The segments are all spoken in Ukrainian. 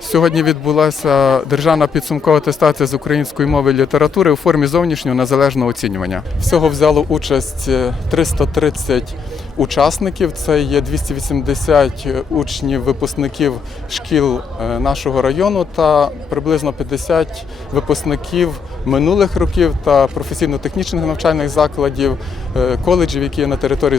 Сьогодні відбулася державна підсумкова атестація з української мови і літератури у формі зовнішнього незалежного оцінювання. Всього взяло участь е, 330 учасників. Це є 280 учнів, випускників шкіл е, нашого району та приблизно 50 випускників минулих років та професійно-технічних навчальних закладів, е, коледжів, які є на території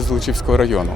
Золочівського району.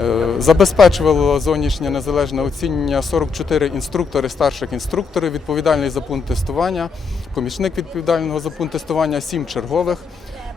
Е, Забезпечувало зовнішнє незалежне оцінювання 44 інструктори, старших інструкторів, відповідальний за пункт тестування, помічник відповідального за пункт тестування, 7 чергових.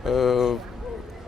Е,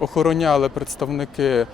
Охороняли представники е,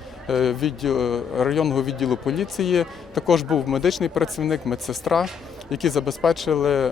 відділу, районного відділу поліції. Також був медичний працівник, медсестра, які забезпечили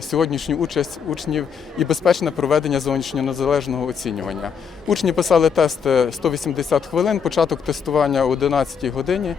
сьогоднішню участь учнів і безпечне проведення зовнішнього незалежного оцінювання. Учні писали тести 180 хвилин, початок тестування о 11 годині.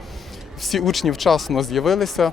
Всі учні вчасно з'явилися,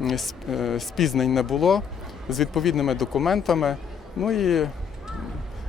е, спізнень не було з відповідними документами. Ну і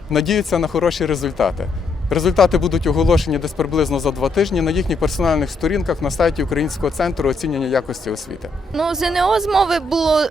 надіються на хороші результати. Результати будуть оголошені десь приблизно за два тижні на їхніх персональних сторінках на сайті Українського центру оцінювання якості освіти. Ну, ЗНО з мови було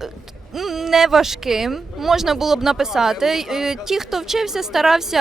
не важким, можна було б написати. Е, Ті, хто вчився, старався,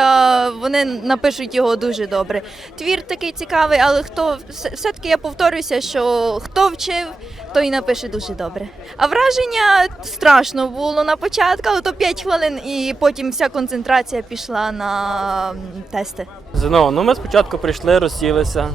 вони напишуть його дуже добре. Твір такий цікавий, але хто все- все-таки я повторюся, що хто вчив, той напише дуже добре. А враження страшно було на початку, але то 5 хвилин, і потім вся концентрація пішла на тести. ЗНО. Ну, ми спочатку прийшли, розсілися,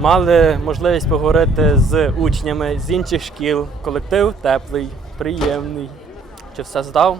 мали можливість поговорити з учнями з інших шкіл. Колектив теплий, приємний. Чи все здав?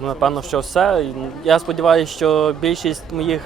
Ну, напевно, що все. Я сподіваюся, що більшість моїх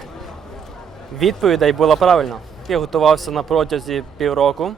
відповідей була правильна. Я готувався на протязі півроку,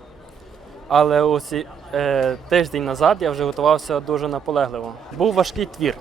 але ось е, тиждень назад я вже готувався дуже наполегливо. Був важкий твір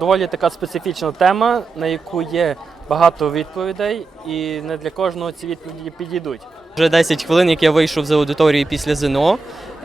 доволі така специфічна тема, на яку є багато відповідей, і не для кожного ці відповіді підійдуть. Вже 10 хвилин, як я вийшов з аудиторії після ЗНО.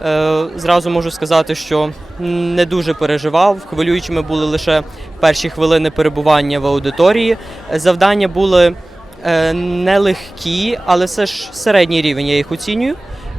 Е, зразу можу сказати, що не дуже переживав. Хвилюючими були лише перші хвилини перебування в аудиторії. Завдання були е, нелегкі, але все ж середній рівень я їх оцінюю.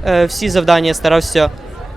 Е, всі завдання я старався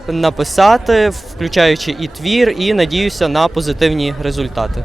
написати, включаючи і твір, і надіюся на позитивні результати.